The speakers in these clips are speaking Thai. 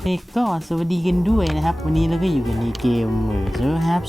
เคก็สวัสดีกันด้วยนะครับ วันนี้เราก็อยู่กันในเกม m e r s e r h a b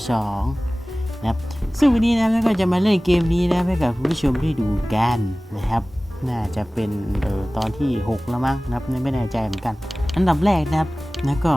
2นะครับซึ่งวันนี้นะเราก็จะมาเล่นเกมนี้นะให้กับคุณผู้ชมได้ดูกันนะครับ น่าจะเป็นเออตอนที่ 6 แล้วมั้งนะครับไม่แน่ใจเหมือนกัน อันดับแรกนะครับนะก็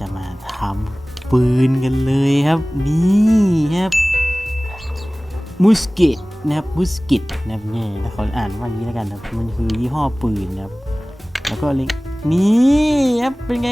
จะมาทำปืนกันเลยครับนี่ครับมูสกิตนะครับมูสกิตนะครับนี่ถ้าเขาอ่านว่าอย่างนี้แล้วกันนะมันคือยี่ห้อปืนนะครับแล้วก็เล็ง นี่ครับเป็นไง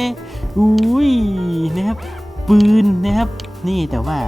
อุ้ยนะครับปืนนะครับ นี่แต่ว่า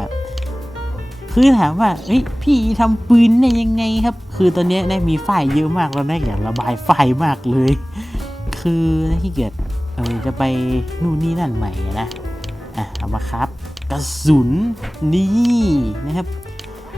คือถามว่าเฮ้ยพี่ทำปืนได้ยังไงครับ คือตอนนี้ยได้มีไฟเยอะมากแล้วได้อยากระบายไฟมากเลย คือที่เกิดเออจะไปนู่นนี่นั่นใหม่นะอะเอามาครับ กระสุนนี่นะครับ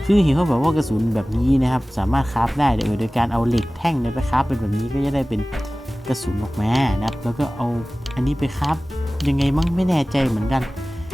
คือเห็นเขาบอกว่ากระสุนแบบนี้นะครับ สามารถคราฟได้เออโดยการเอาเหล็กแท่งไปคราฟเป็นแบบนี้ก็จะได้เป็น กระสุนออกมานะครับ แล้วก็เอาอันนี้ไปครับ ยังไงมั้งไม่แน่ใจเหมือนกัน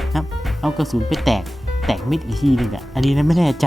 นะครับ เอากระสุนไปแตกแตกมิดอีกทีหนึ่งอะอันนี้นะไม่แน่ใจ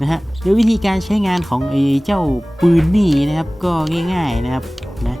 นะฮะเดี๋ยววิธีการใช้งานของไอ้เจ้าปืนนี่นะครับ ก็ง่ายๆนะครับนะ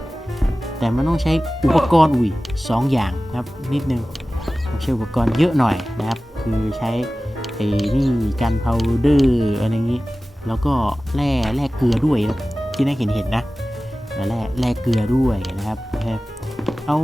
แต่มันต้องใช้อุปกรณ์อุ้ยสองอย่างนะครับนิดนึงต้องใช้อุปกรณ์เยอะหน่อยนะครับ คือใช้ไอ้นี่กันพาวเดอร์อะไรอย่างนี้ แล้วก็แร่แร่เกลือด้วยนะที่น่าเห็นเห็นนะ แล้วแร่แร่เกลือด้วยนะครับนะครับเอา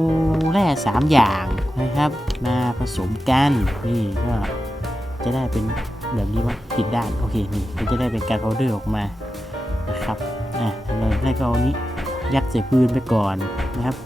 แร่สามอย่างนะครับ มาผสมกันนี่ก็จะได้เป็นแบบนี้ว่าผิดด้านโอเคนี่ก็จะได้เป็นการพาวเดอร์ออกมานะครับอะเราได้ก็เอานี้ยัดใส่ปืนไปก่อนนะครับ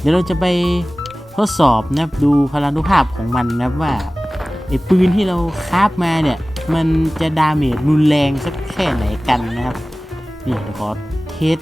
เดี๋ยวเราจะไปทดสอบนะครับดูพลานุภาพของมันนะครับว่าไอ้ปืนที่เราคราฟมาเนี่ยมันจะดาเมจรุนแรงสักแค่ไหนกันนะครับนี่เดี๋ยวขอเทส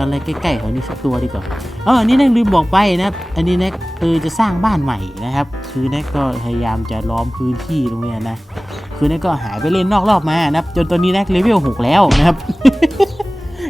อะไรใกล้ๆเขานี่สักตัวดีกว่าอออันนี้แน็กลืมบอกไปนะครับ อันนี้แน็กเออจะสร้างบ้านใหม่นะครับ คือแน็กก็พยายามจะล้อมพื้นที่ตรงนี้นะ คือแน็กก็หายไปเล่นนอกรอบมานะครับ จนตอนนี้แน็กเลเวลหกแล้วนะครับ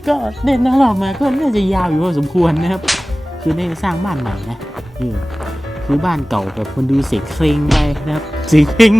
ก็เล่นนอกรอบมาก็น่าจะยาวอยู่พอสมควรนะครับ คือแน็กจะสร้างบ้านใหม่นะเออคือบ้านเก่าแบบคนดูเสียงเคร่งไปนะครับเสียงเคร่ง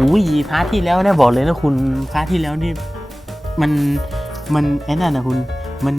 อุ้ยพาร์ทที่แล้วเนี่ยบอกเลยนะคุณพาร์ทที่แล้วนี่มันมันไอ้นั่นนะคุณมัน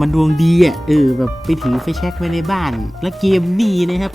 มันดวงดีอะเออแบบไปถือไฟแช็กไว้ในบ้าน แล้วเกมนี่นะครับ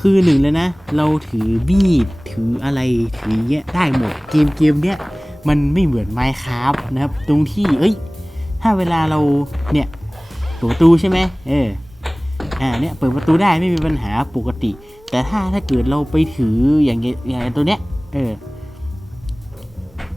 คือหนึ่งเลยนะ เราถือมีดถืออะไรถือเงี้ยได้หมดเกมเกมเนี้ยมันไม่เหมือนไมค์ครับนะครับ ตรงที่เอ้ย ถ้าเวลาเราเนี่ยเปิดประตูใช่ไหมเอออ่าเนี่ยเปิดประตูได้ไม่มีปัญหาปกติ แต่ถ้าถ้าเกิดเราไปถืออย่างเงี้ยอย่างตัวเนี้ยเออ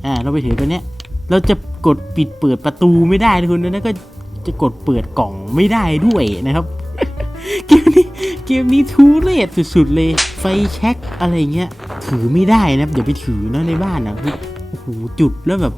อ่าเราไปถือตัวเนี้ยเราจะกดปิดเปิดประตูไม่ได้นะคุณนะก็ จะกดเปิดกล่องไม่ได้ด้วยนะครับ เกมนี้เกมนี้ทูเรศสุดๆเลย ไฟแช็กอะไรเงี้ย ถือไม่ได้นะครับอย่าไปถือนะในบ้านนะโอ้โหจุดแล้วแบบ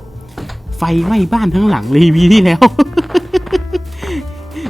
ไฟไหม้บ้านทั้งหลังเลยมีที่แล้ว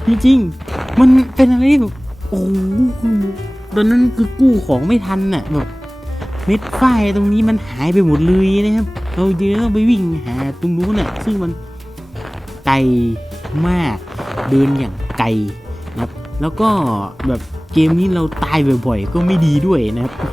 จริงๆมันเป็นอะไรที่แบบโอ้โหตอนนั้นคือกู้ของไม่ทันน่ะแบบเม็ดไฟตรงนี้มันหายไปหมดเลยนะครับ เราเยอะไปวิ่งหาตรงนู้นน่ะ ซึ่งมันไกล มากเดินอย่างไกลนะครับ แล้วก็แบบเกมนี้เราตายบ่อยๆ ก็ไม่ดีด้วยนะครับ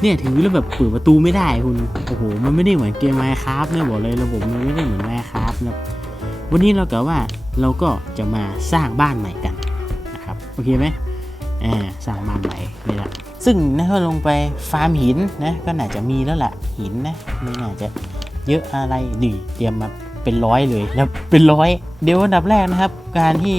เนี่ยถือแล้วแบบเปิดประตูไม่ได้คุณโอ้โหมันไม่ได้เหมือนเกม Minecraft นะบอกเลยระบบมันไม่ได้เหมือน Minecraft นะครับ วันนี้เรากะว่าเราก็จะมาสร้างบ้านใหม่กันนะครับโอเคไหมอ่าสร้างบ้านใหม่นี่แหละซึ่งนะก็ลงไปฟาร์มหินนะก็น่าจะมีแล้วล่ะหินนะไม่น่าจะเยอะอะไรนี่เตรียมมา เป็นร้อยเลยนะเป็นร้อยเดี๋ยวอันดับแรกนะครับ การที่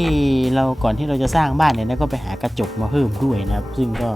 เราก่อนที่เราจะสร้างบ้านเนี่ยนะก็ไปหากระจกมาเพิ่มด้วยนะครับ ซึ่งก็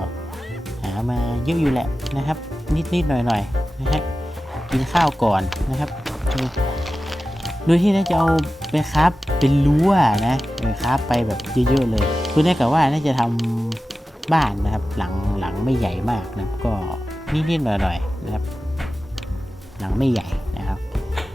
หามาเยอะอยู่แหละนะครับ นิดๆหน่อยๆนะฮะกินข้าวก่อนนะครับโดยที่น่าจะเอาไปครับเป็นรั้วนะเออครับไปแบบเยอะๆเลยคือแน่กับว่าน่าจะทำบ้านนะครับ หลังหลังไม่ใหญ่มากนะครับก็นิดๆหน่อยๆนะครับ หลังไม่ใหญ่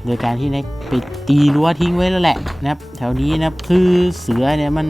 โดยการที่น็กไปตีรั้วทิ้งไว้แล้วแหละนะครับ แถวนี้นะครับคือเสือเนี่ยมัน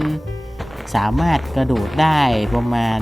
สามารถกระโดดได้ประมาณ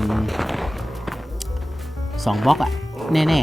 2บล็อกอะแน่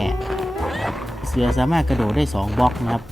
ๆ เสือสามารถกระโดดได้ 2บล็อกนะครับ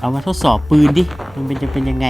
เอามาทดสอบปืนดิ มันเป็นจะเป็นยังไง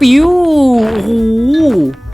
ปิ้วโอ้โห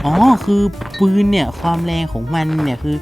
อ๋อ คือปืนเนี่ย ความแรงของมันเนี่ยคือ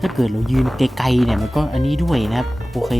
ถ้าเกิดเรายืนไกลๆเนี่ย มันก็อันนี้ด้วยนะครับ โอเค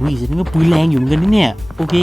อุ้ยแสดงว่าปืนแรงอยู่เหมือนกันนะเนี่ย โอเค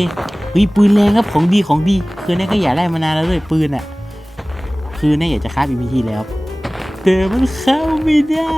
เฮ้ยปืนแรงครับของดีของดี คือนี่ก็อยากได้มานานแล้วด้วยปืนอะ่ะ คือน่อยากจะคราฟอีพีที่แล้วแต่มันเข้าไม่ได้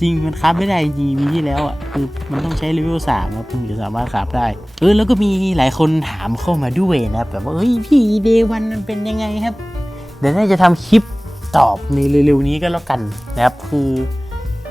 จริงมันคราฟไม่ได้จริงอีที่แล้วอะคือมันต้องใช้เลเวลสามครับถึงจะสามารถคราฟได้เออแล้วก็มีหลายคนถามเข้ามาด้วยนะครับแบบว่าเฮ้ยพี่เดวันมันเป็นยังไงครับ เดี๋ยวน่าจะทำคลิปตอบในเร็วๆนี้ก็แล้วกันนะครับคือ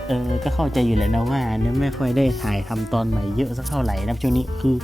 เออก็เข้าใจอยู่แหละนะว่าเนี่ยไม่ค่อยได้ถ่ายทำตอนใหม่เยอะสักเท่าไหร่นับช่วงนี้คือ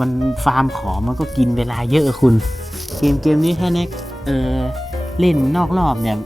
มันฟาร์มของมันก็กินเวลาเยอะคุณ เกมเกมนี้ถ้าเน็กเออเล่นนอกรอบเนี่ย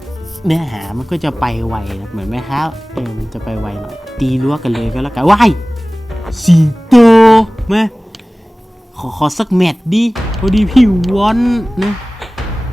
เนื้อหามันก็จะไปไวนะเหมือนไหมครับเออมันจะไปไวหน่อยตีรั้วกันเลยก็แล้วกันว้ายสิงโตมาขอขอสักแมตช์ดิพอดีพี่วอนนะ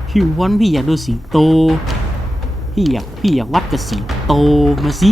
พี่วอนพี่อยากดูสิงโตพี่อยากพี่อยากวัดกับสิงโตมาสิ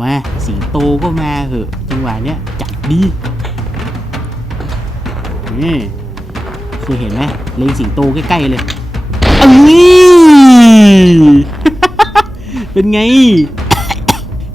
มาสิงโตก็มาเหอะจังหวะเนี้ยจัดดีนี่คือเห็นไหมเล็งสิงโตใกล้ๆเลยเอ้ยเป็นไง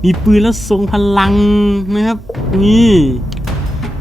มีปืนแล้วทรงพลังนะครับ นี่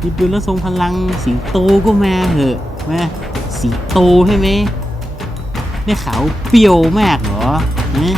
มีปืนแล้วทรงพลัง สิงโตก็มาเหอะมาสิงโตใช่ไหมได้ขาวเปรี้ยวมากเหรอนะ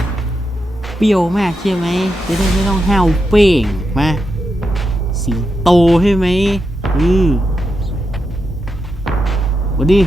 เปรี้ยวมากใช่ไหมจะได้ไม่ต้องห้าวเป้งมาสิงโตใช่ไหมอืมวันนี้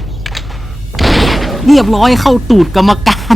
เรียบร้อยเข้าตูดกรรมการ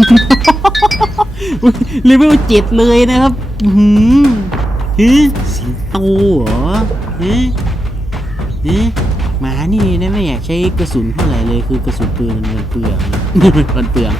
เลเวลเจ็ดเลยนะครับอือหือเฮ้ยสิงโตเหรอเฮ้ยเฮ้ยหมานี่นะไม่อยากใช้กระสุนเท่าไหร่เลยคือกระสุนปืนมันเปลืองมันเปลือง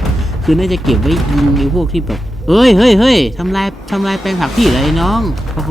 คือน่าจะเก็บไว้ยิงไอ้พวกที่แบบ เฮ้ยเฮ้ยเฮ้ยทำลายทำลายแปลงผักพี่เหรอไอ้น้อง โอ้โห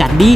จัดดิ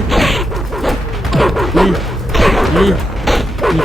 เฮ้ยเฮ้ย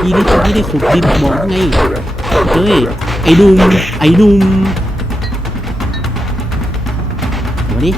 ทีนี้ที่ได้ขุดดินบอกไง เฮ้ย ไอ้นุ่มไอ้นุ่มมาดิ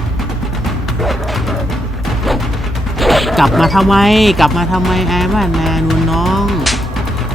กลับมาทำไม กลับมาทำไมไอ้บ้านนานวลน้อง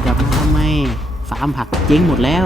กลับมาทำไม ฟาร์มผักเจ๊งหมดแล้ว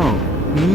หืม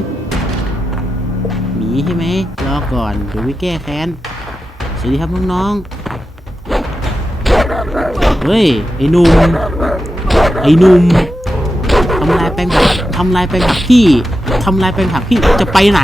หมีใช่ไหมรอก่อนเดี๋ยววิแก้แค้นสวัสดีครับน้องๆ เฮ้ย ไอ้หนุ่ม ไอ้หนุ่มทำลายแปลงผักทำลายแปลงผักพี่ทำลายแปลงผักพี่จะไปไหน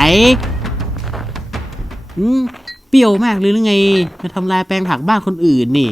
อืมเปรี้ยวมากเลยหรือไงมาทำลายแปลงผักบ้านคนอื่นนี่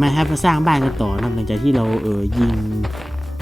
มาครับมาสร้างบ้านกันต่อนะหลังจากที่เราเออยิง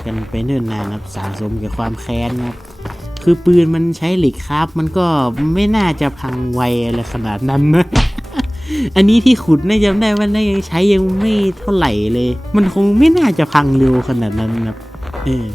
กันไปเนิ่นนานนะครับสะสมกับความแค้นนะครับ คือปืนมันใช้เหล็กครับ มันก็ไม่น่าจะพังไวอะไรขนาดนั้นนะอันนี้ที่ขุดน่าจำได้ว่าน่ายังใช้ยังไม่เท่าไหร่เลย มันคงไม่น่าจะพังเร็วขนาดนั้นนะเออ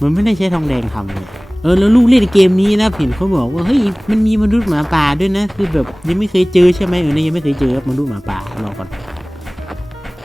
มันไม่ได้ใช้ทองแดงทำเลยเออแล้วลูกเล่นเกมนี้นะเห็นเขาบอกว่าเฮ้ยมันมีมนุษย์หมาป่าด้วยนะ คือแบบยังไม่เคยเจอใช่ไหมเออเนี่ยยังไม่เคยเจอครับมนุษย์หมาป่ารอก่อน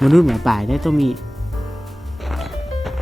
มนุษย์หมาป่าได้ต้องมี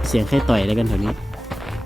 เสียงใครต่อยอะไรกันแถวนี้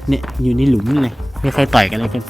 เนี่ยอยู่ในหลุมนี่ไง ไม่ใครต่อยกันอะไรกัน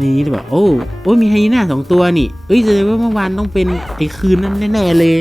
นี่แบบโอ้โอ้ยมีไฮยีน่าสองตัวนี่เอ้ยแสดงว่าเมื่อวานต้องเป็นไอ้คืนนั้นแน่ๆเลย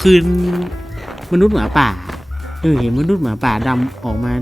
คืนมนุษย์หมาป่าเออเห็นมนุษย์หมาป่าดำออกมา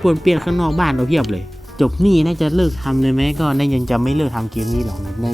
ปวนเปี้ยนข้างนอกบ้านเราเพียบเลย จบนี่น่าจะเลิกทำเลยไหมก็น่ายังจะไม่เลิกทำเกมนี้หรอกนะน่า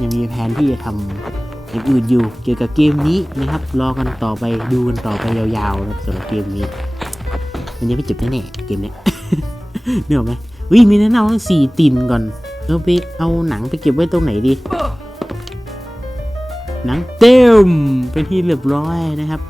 ยังมีแผนที่จะทำอย่างอื่นอยู่เกี่ยวกับเกมนี้นะครับ รอกันต่อไปดูกันต่อไปยาวๆนะสำหรับเกมนี้ มันยังไม่จบแน่ๆเกมเนี้ย เนี่ยหรอไหม วิมีแนะนำต้องสี่ตินก่อนเราไปเอาหนังไปเก็บไว้ตรงไหนดี หนังเต็มเป็นที่เรียบร้อยนะครับ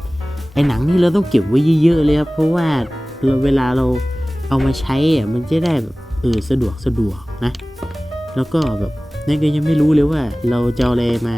ไอหนังนี่เราต้องเก็บไว้เยอะๆเลยครับ เพราะว่าเราเวลาเราเอามาใช้อะมันจะได้แบบเออสะดวกสะดวกนะ แล้วก็แบบนี่ก็ยังไม่รู้เลยว่า เราจะอาอะไรมา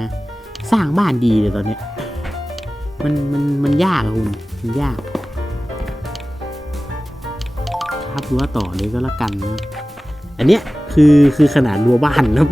สร้างบ้านดีเลยตอนเนี้ยมันมันมันยากอะคุณมันยาก ครับรั้วต่อเลยก็แล้วกันนะอันเนี้ยคือคือขนาดรั้วบ้านนะ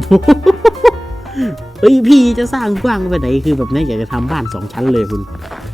เฮ้ยพี่จะสร้างกว้างไปไหนคือแบบนี้ยอยากจะทำบ้านสองชั้นเลยคุณ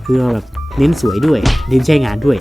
คือเราแบบเน้นสวยด้วยเน้นใช้งานด้วย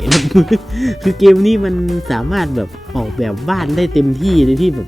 คือเกมนี้มันสามารถแบบออกแบบบ้านได้เต็มที่เลยที่แบบ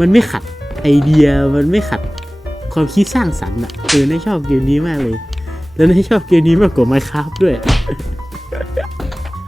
มันไม่ขัดไอเดียมันไม่ขัดความคิดสร้างสรรค์อะเออในชอบเกมนี้มากเลย แล้วในชอบเกมนี้มากกว่า Minecraft ด้วย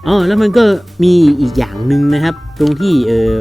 อ๋อแล้วมันก็มีอีกอย่างหนึ่งนะครับ ตรงที่เออ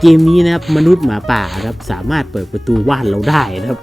เกมนี้นะครับมนุษย์หมาป่าครับสามารถเปิดประตูบ้านเราได้นะครับ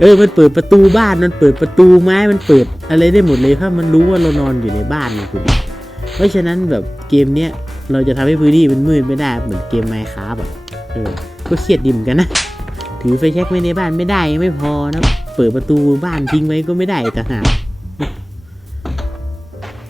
เออมันเปิดประตูบ้านมันเปิดประตูไม้มันเปิดอะไรได้หมดเลยถ้ามันรู้ว่าเรานอนอยู่ในบ้านนะคุณเพราะฉะนั้นแบบเกมเนี้ยเราจะทำให้พื้นที่มันมืดไม่ได้เหมือนเกมไมค์คราฟอะเออก็เครียดดิมกันนะถือไฟแช็กไว้ในบ้านไม่ได้ยังไม่พอนะเปิดประตูบ้านทิ้งไว้ก็ไม่ได้แต่หาก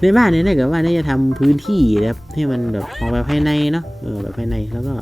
ในบ้านเนี่ยน่าเกิดว่าน่าจะทำพื้นที่นะครับให้มันแบบออกแบบภายในเนาะเออแบบภายในแล้วก็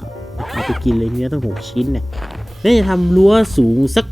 เอาไปกินเลยเนื้อต้องหกชิ้นเนี่ยน่าจะทำรั้วสูงสัก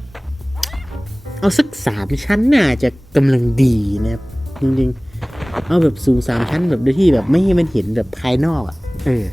เอาสักสามชั้นน่าจะกำลังดีนะครับจริงๆเอาแบบสูงสามชั้นแบบโดยที่แบบไม่ให้มันเห็นแบบภายนอกอะเออ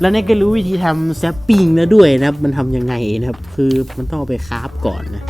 แล้วเนี่ยก็รู้วิธีทำแซปปิ้งแล้วด้วยนะครับ มันทำยังไงนะครับ คือมันต้องเอาไปคราฟก่อนนะ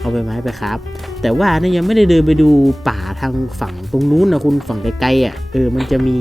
เอาไปไม้ไปคราฟ แต่ว่าเนี่ยยังไม่ได้เดินไปดูป่าทางฝั่งตรงนู้นนะคุณฝั่งไกลๆอะเออมันจะมี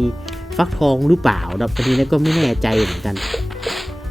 ฟักทองหรือเปล่านะครับอันนี้เนี่ยก็ไม่แน่ใจเหมือนกัน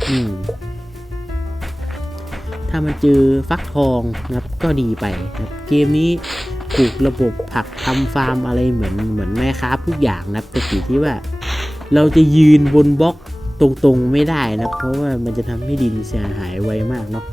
อืม ถ้ามันเจอฟักทองนะครับ ก็ดีไปนะครับ เกมนี้ถูกระบบผักทำฟาร์มอะไรเหมือนเหมือนแม่ค้าทุกอย่างนะครับแต่ติที่ว่า เราจะยืนบนบล็อกตรงๆไม่ได้นะเพราะว่ามันจะทำให้ดินเสียหายไวมากเนาะ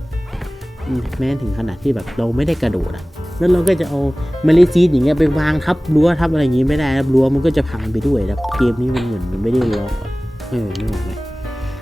แม้ถึงขนาดที่แบบเราไม่ได้กระโดดอะแล้วเราก็จะเอาเมล็ดซีดอย่างเงี้ยไปวางทับรั้วทับอะไรอย่างงี้ไม่ได้นะรั้วมันก็จะพังไปด้วยนะเกมนี้มันเหมือนมันไม่ได้ล็อกเออนึกออกไหม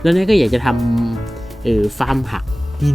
แล้วนี่ก็อยากจะทำเออฟาร์มผัก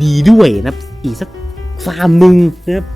ดีๆด้วยนะครับอีกสักฟาร์มหนึ่งนะครับ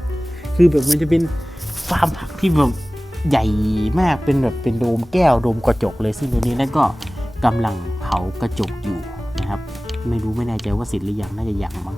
คือแบบมันจะเป็นฟาร์มผักที่แบบใหญ่มากเป็นแบบเป็นโดมแก้วโดมกระจกเลยซึ่งตัวนี้นั่นก็กำลังเผากระจกอยู่นะครับ ไม่รู้ไม่แน่ใจว่าเสร็จหรือยังน่าจะยังมั้ง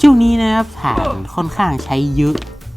ช่วงนี้นะครับถ่านค่อนข้างใช้เยอะ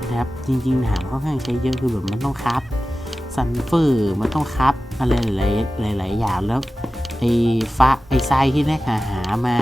นะครับจริงๆถ่านค่อนข้างใช้เยอะคือแบบมันต้องคับซันเฟอร์มันต้องคับอะไรหลายๆหลายๆอย่างแล้วไอ้ฟ้าไอ้ทรายที่แนกหาหามา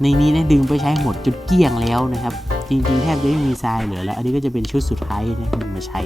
ในนี้เนี่ยดึงไปใช้หมดจนเกี้ยงแล้วนะครับ จริงๆแทบจะไม่มีทรายเหลือแล้ว อันนี้ก็จะเป็นชุดสุดท้ายนะที่มาใช้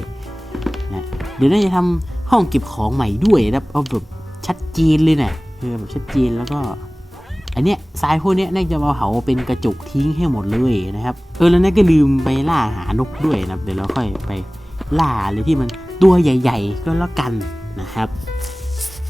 นะเดี๋ยวน่าจะทำห้องเก็บของใหม่ด้วยนะครับเอาแบบชัดเจนเลยนะเออแบบชัดเจนแล้วก็ อันเนี้ยทรายพวกเนี้ยน่าจะมาเผาเป็นกระจกทิ้งให้หมดเลยนะครับ เออแล้วน่าก็ลืมไปล่าหานกด้วยนะครับเดี๋ยวเราค่อยไปล่าเลยที่มันตัวใหญ่ ๆ ก็แล้วกันนะครับ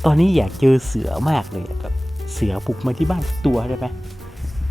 ตอนนี้อยากเจอเสือมากเลยอะแบบเสือปลุกมาที่บ้านตัวได้ไหม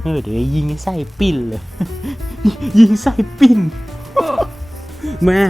เออเดี๋ยวยิงไส้ปิ้นเลย ยิงไส้ปิ้น มา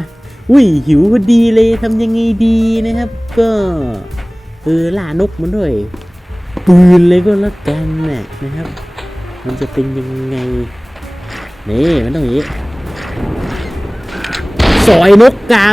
อุ้ยหิวพอดีเลยทำยังไงดีนะครับ ก็เออล่านกมันด้วย ปืนเลยก็แล้วกันนะนะครับ มันจะเป็นยังไงนี่มันต้องอย่างนี้สอยนกกา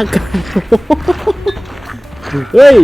เฮ้ย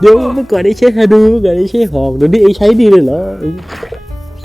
เดี๋ยวเมื่อก่อนได้ใช้ฮาดูเมื่อก่อนได้ใช้หอกเดี๋ยวนี้ไอ้ใช้ดีเลยเหรอ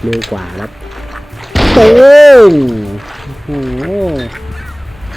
เร็วกว่าครับโต้งโอ้โห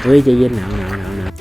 เฮ้ยใจะเย็นหนาวหนาวหนาวหนาว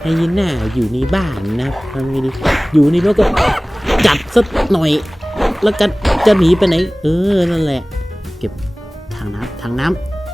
ให้ยินหน้าอยู่ในบ้านนะครับทำไงดีอยู่ในี่แล้วก็ จับสักหน่อย แล้วกันจะหนีไปไหน เออ นั่นแหละ เก็บถังน้ำถังน้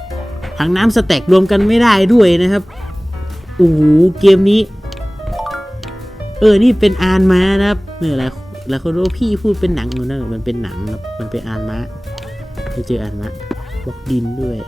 ำถังน้ำสแต็กรวมกันไม่ได้ด้วยนะครับโอ้โหเกมนี้ เออ นี่เป็นอานมานะครับเนี่ยหลายหลายคนรู้ว่าพี่พูดเป็นหนังอยู่นะมันเป็นหนังนะมันเป็นอานมาไปเจออานมาบอกดินด้วย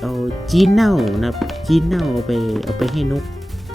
เอาจีนเน่านะครับจีนเน่าเอาไปเอาไปให้นก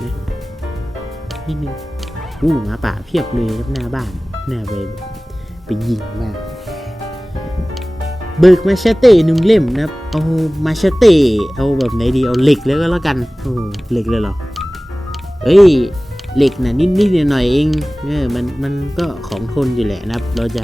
นะนิดนึง อู้หมาป่าเพียบเลยครับหน้าบ้านหน้าไปไปยิงมาเบิกมาเชเต้หนึ่งเล่มนะครับเอามาเชเต้เอาแบบไหนดีเอาเหล็กแล้วก็แล้วกันโอ้เหล็กเลยเหรอเอ้ยเหล็กนะนิดนิดๆหน่อยๆเองเออมันมันก็ของทนอยู่แหละนะครับ เราจะ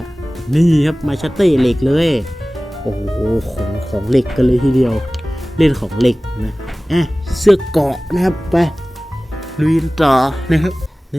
นี่ครับมาชเต้เหล็กเลย โอ้โหของของเหล็กกันเลยทีเดียว เล่นของเหล็กนะอะเสื้อเกาะนะครับไปลุยต่อนะครับ เ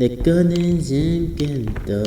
ด็กก็เดินจังกันต่อ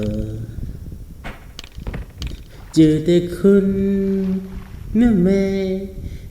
เจอแต่คุณเมื่อแม่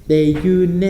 ได้อยู่ใน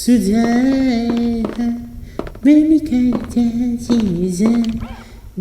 สุดท้ายไม่มีใครจะที่จะ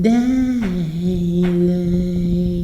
ได้เลย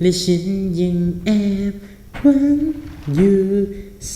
และฉันยังแอบหวังอยู่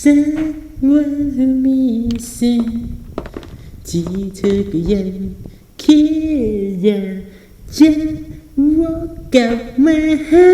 สักวันมีสิ่ง ที่เธอก็ยังคิดอยากจะวกกลับมาหา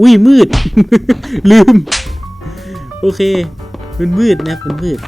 อุ้ยมืด ลืม โอเค มันมืดนะมันมืด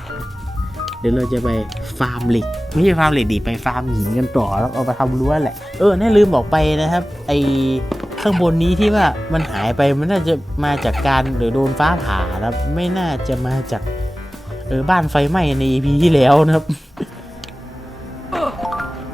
เดี๋ยวเราจะไปฟาร์มเหล็ก ไม่ใช่ฟาร์มเหล็กดิไปฟาร์มหินกันต่อแล้วเอาไปทำรั้วแหละ เออนี่ลืมบอกไปนะครับ ไอข้างบนนี้ที่ว่ามันหายไปมันน่าจะมาจากการหรือโดนฟ้าผ่านะครับ ไม่น่าจะมาจาก เออบ้านไฟไหม้ใน EP ที่แล้วนะครับ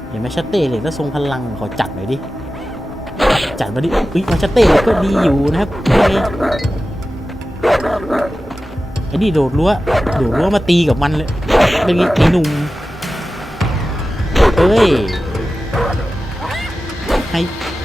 เห็นไหมชัตเต้เหล็กแล้วทรงพลังขอจัดหน่อยดิจัดมาดิอุ้ยมาชัตเต้เหล็กก็ดีอยู่นะครับโอไอ้นี่โดดรั้วโดดรั้วมาตีกับมันเลยเป็นไงไอ้หนุ่มเอ้ยไฮ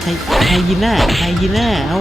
ไฮไฮยีน่าไฮยีน่าเอา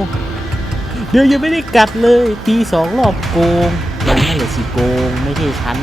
เดี๋ยวยังไม่ได้กัดเลยตีสองรอบโกง สิโกงไม่ใช่ฉัน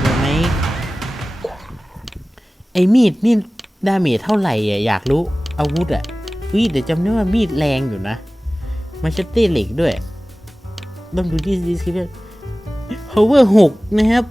เห็นไหมไอ้มีดนี่ดาเมจเท่าไหร่อะอยากรู้อาวุธอะอุ้ยแต่จำได้ว่ามีดแรงอยู่นะมาชัตเต้เหล็กด้วยต้องดูที่ description power หกนะครับ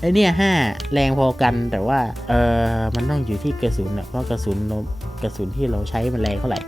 ไอเนี่ยห้าแรงพอกันแต่ว่า เออมันต้องอยู่ที่กระสุนอะเพราะกระสุนเรากระสุนที่เราใช้มันแรงเท่าไหร่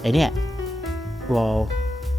ไอเนี่ยวอล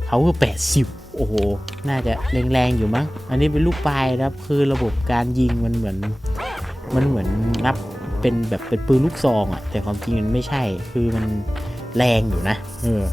power แปดสิบ โอ้โห น่าจะแรงๆอยู่มั้ง อันนี้เป็นลูกปลายนะครับ คือระบบการยิงมันเหมือน มันเหมือนนับเป็นแบบเป็นปืนลูกซองอะแต่ความจริงมันไม่ใช่ คือมันแรงอยู่นะ เออ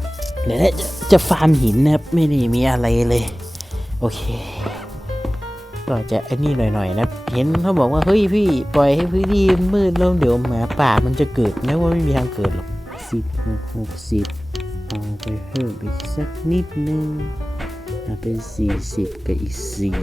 เดี๋ยวจะจะฟาร์มหินนะครับ ไม่ได้มีอะไรเลย โอเค ก็จะไอ้นี่หน่อยๆนะ เห็นเขาบอกว่า เฮ้ยพี่ ปล่อยให้พื้นที่มืดแล้วเดี๋ยวหมาป่ามันจะเกิดนะว่าไม่มีทางเกิดหรอกสิบหกหกสิบเอาไปเพิ่มอีกสักนิดนึง เป็นสี่สิบกับอีกสี่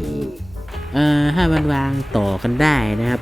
อ่าถ้ามันวางต่อกันได้นะครับ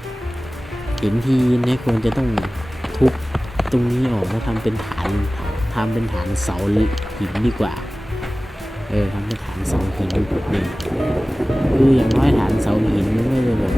เห็นทีนะควรจะต้องทุบตรงนี้ออกแล้วทำเป็นฐานทำเป็นฐานเสาหินดีกว่า เออทำเป็นฐานเสาหินนี่คืออย่างน้อยฐานเสาหินมันก็จะแบบ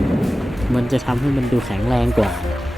มันจะทำให้มันดูแข็งแรงกว่า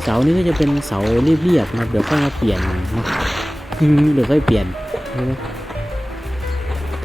เสานี้ก็จะเป็นเสาเรียบๆนะเดี๋ยวค่อยมาเปลี่ยนนะเดี๋ยวค่อยเปลี่ยนใช่ไหม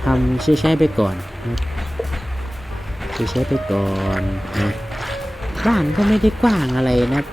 ทำใช้ๆไปก่อนนะใช้ไปก่อนนะบ้านก็ไม่ได้กว้างอะไรนะ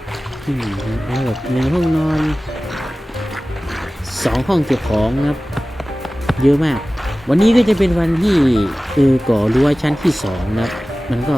อืมเอาแบบหนึ่งห้องนอนสองห้องเก็บของนะครับ เยอะมาก วันนี้ก็จะเป็นวันที่เออก่อรั้วชั้นที่สองนะมันก็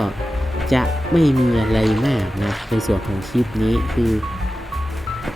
จะไม่มีอะไรมากนะในส่วนของคลิปนี้คือ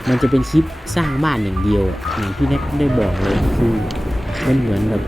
มันจะเป็นคลิปสร้างบ้านอย่างเดียวอะอย่างที่แน็กได้บอกเลยคือมันเหมือนแบบ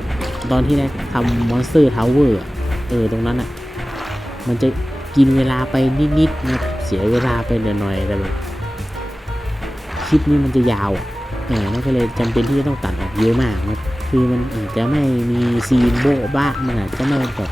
ตอนที่แน็กทำมอนสเตอร์ทาวเวอร์เออตรงนั้นอะ มันจะกินเวลาไปนิดๆนะเสียเวลาไปหน่อยๆแต่แบบคลิปนี้มันจะยาวอะเออนั่นก็เลยจำเป็นที่จะต้องตัดออกเยอะมากนะคือมันอาจจะไม่มีซีนโบ๊ะบ้ามันอาจจะไม่แบบ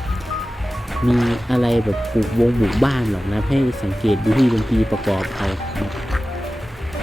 มีอะไรแบบปลูกวงปลูกบ้านหรอกนะให้สังเกตดูที่ดนตรีประกอบเอา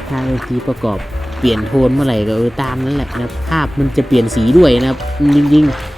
ถ้าดนตรีประกอบ เปลี่ยนโทนเมื่อไหร่ก็เออตามนั้นแหละนะภาพมันจะเปลี่ยนสีด้วยนะครับจริงๆ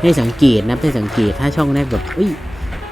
ให้สังเกตนะให้สังเกตถ้าช่องแรกแบบเอ้ย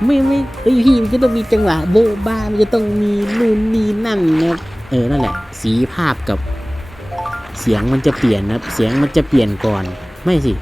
ไม่ไม่เอ้ยพี่มันจะต้องมีจังหวะโบ๊ะบ้ามันจะต้องมีนู่นนี่นั่นนะครับเออนั่นแหละ สีภาพกับ เสียงมันจะเปลี่ยนนะเสียงมันจะเปลี่ยนก่อน ไม่สิ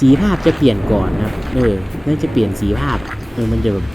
สีภาพจะเปลี่ยนก่อนนะเออน่าจะเปลี่ยนสีภาพเออมันจะแบบ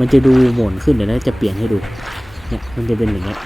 มันจะดูหม่นขึ้นเดี๋ยวน่าจะเปลี่ยนให้ดู เนี่ยมันจะเป็นอย่างเงี้ย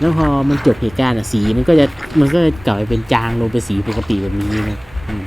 แล้วพอมันจบเหตุการณ์อะสีมันก็จะมันก็จะกลับไปเป็นจางลงเป็นสีปกติแบบนี้นะอืม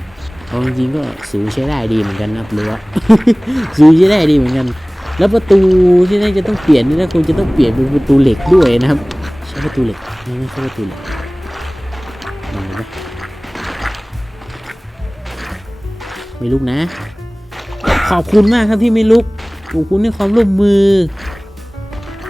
เอาจริงก็สูใช้ได้ดีเหมือนกันนะรับหรือว่าสูใช้ได้ดีเหมือนกัน แล้วประตูที่น่าจะต้องเปลี่ยนนี่นะคุณจะต้องเปลี่ยนเป็นประตูเหล็กด้วยนะครับ ใช้ประตูเหล็กไม่ใช่ประตูเหล็กมองไหมไม่ลุกนะ ขอบคุณมากครับที่ไม่ลุกขอบคุณให้ความร่วมมือ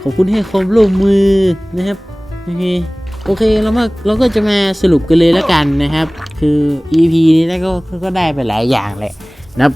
ขอบคุณให้ความร่วมมือนะครับโอเคโอเคแล้วมาเราก็จะมาสรุปกันเลยแล้วกันนะครับ คือ EP นี้ได้ก็ก็ได้ไปหลายอย่างแหละนะครับ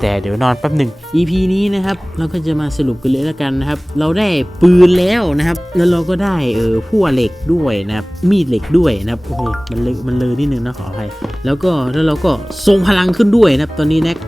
แต่เดี๋ยวนอนแป๊บหนึ่ง EP นี้นะครับ เราก็จะมาสรุปกันเลยแล้วกันนะครับ เราได้ปืนแล้วนะครับ แล้วเราก็ได้เออพั่วเหล็กด้วยนะครับ มีดเหล็กด้วยนะครับโอ้โหมันเลยมันเลยนิดนึงนะขออภัยแล้วก็แล้วเราก็ทรงพลังขึ้นด้วยนะครับ ตอนนี้แน็ก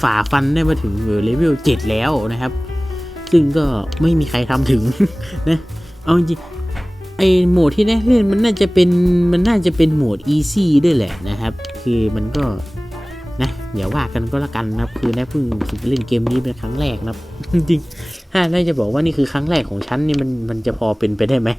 ฝ่าฟันได้มาถึงเออเลเวล7แล้วนะครับ ซึ่งก็ไม่มีใครทำถึงนะเอาจริงไอโหมดที่แน่เล่นมันน่าจะเป็นมันน่าจะเป็นโหมด easy ด้วยแหละนะครับ คือมันก็นะเดี๋ยวว่ากันก็แล้วกันนะครับ คือแน่เพิ่งเล่นเกมนี้เป็นครั้งแรกนะครับจริงถ้าน่าจะบอกว่านี่คือครั้งแรกของฉันนี่มันมันจะพอเป็นไปได้ไหม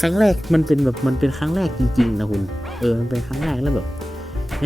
ครั้งแรกมันเป็นแบบมันเป็นครั้งแรกจริงๆนะคุณเออมันเป็นครั้งแรกแล้วแบบ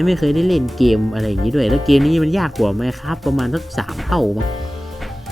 ไม่เคยได้เล่นเกมอะไรอย่างนี้ด้วย แล้วเกมนี้มันยากกว่าไหมครับ ประมาณสักสามเท่ามั้ง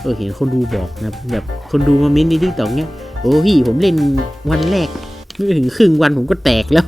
เออเห็นคนดูบอกนะครับแบบคนดูมาเม้นในทิกตอกเนี้ยโอ้พี่ผมเล่นวันแรกไม่ถึงครึ่งวันผมก็แตกแล้ว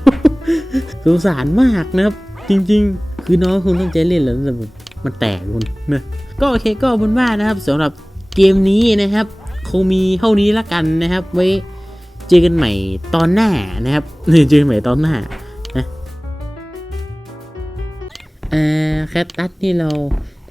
สงสารมากนะครับ จริงคือน้องคงตั้งใจเล่นแล้วแต่มันแตกคุณนะก็โอเคก็เอาเป็นว่านะครับสำหรับเกมนี้นะครับ คงมีเท่านี้ละกันนะครับ ไว้เจอกันใหม่ตอนหน้านะครับเจอกันใหม่ตอนหน้านะอ่อแคทตัสนี่เรา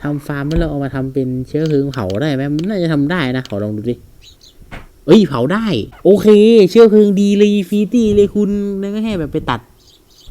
ทำฟาร์มแล้วเราเอามาทำเป็นเชื้อเพลิงเผาได้ไหมมันน่าจะทำได้นะขอลองดูดิเอ้ยเผาได้ โอเค เชื้อเพลิงดีเลยฟีตี้เลยคุณแล้วก็แค่แบบไปตัด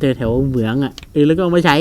เจอแถวเหมืองอะเออแล้วก็เอามาใช้